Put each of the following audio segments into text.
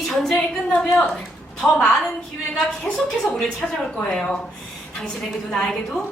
전쟁이 끝나면 더 많은 기회가 계속해서 우리를 찾아올 거예요. 당신에게도 나에게도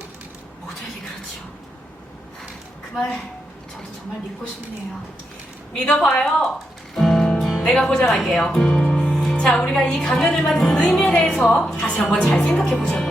모두에게 그렇죠. 그 말 저도 정말 믿고 싶네요. 믿어봐요. 내가 보장할게요. 자, 우리가 이 가면을 만드는 의미에 대해서 다시 한번 잘 생각해 보자고요.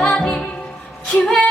기회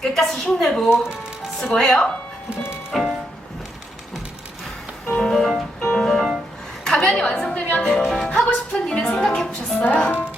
끝까지 힘내고 수고해요 가면이 완성되면 하고 싶은 일은 생각해 보셨어요?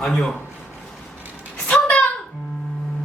아니요. 성당!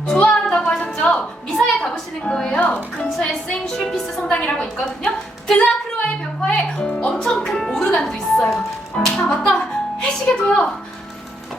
좋아한다고 하셨죠? 미사에 가보시는 거예요. 근처에 세인 슈피스 성당이라고 있거든요. 드라크로아의 벽화에 엄청 큰 오르간도 있어요. 아 맞다, 해시계도요.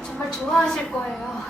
정말 좋아하실 거예요.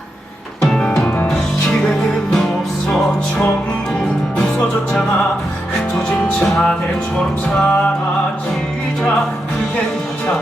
기회는 없어. 전부 부서졌잖아. 흩어진 잔해처럼 사라지자. 그게 맞아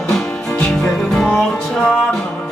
기회는 없잖아.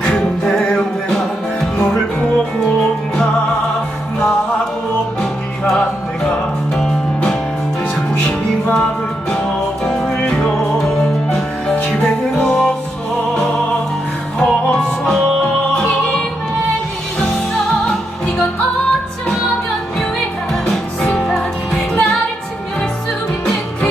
근데 왜 난 너를 보나 나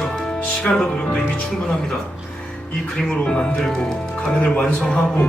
주시죠. 시간과 노력도 이미 충분합니다. 이 그림으로 만들고 가면을 완성하고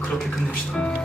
그렇게 끝냅시다.